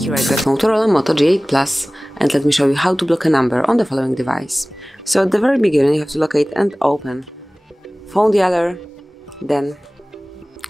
Here I got Motorola Moto G8 Plus and let me show you how to block a number on the following device. So at the very beginning you have to locate and open phone dialer, then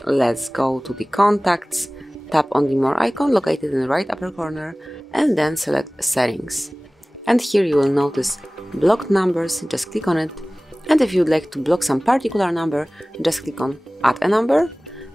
let's go to the contacts, tap on the more icon located in the right upper corner and then select settings. And here you will notice blocked numbers, just click on it and if you'd like to block some particular number, just click on add a number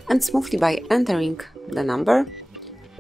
and smoothly by entering the number,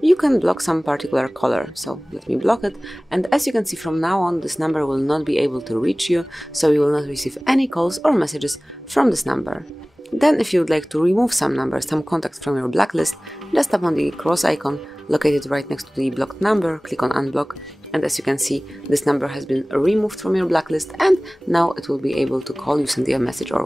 you can block some particular color. So let me block it. And as you can see from now on, this number will not be able to reach you. So you will not receive any calls or messages from this number. Then if you would like to remove some numbers, some contacts from your blacklist, just tap on the cross icon located right next to the blocked number, click on unblock and as you can see this number has been removed from your blacklist and now it will be able to call you, send you a message or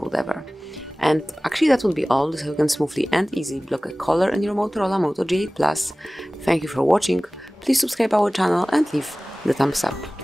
whatever. And actually that will be all, so you can smoothly and easily block a caller in your Motorola Moto G8 Plus. Thank you for watching, please subscribe our channel and leave the thumbs up.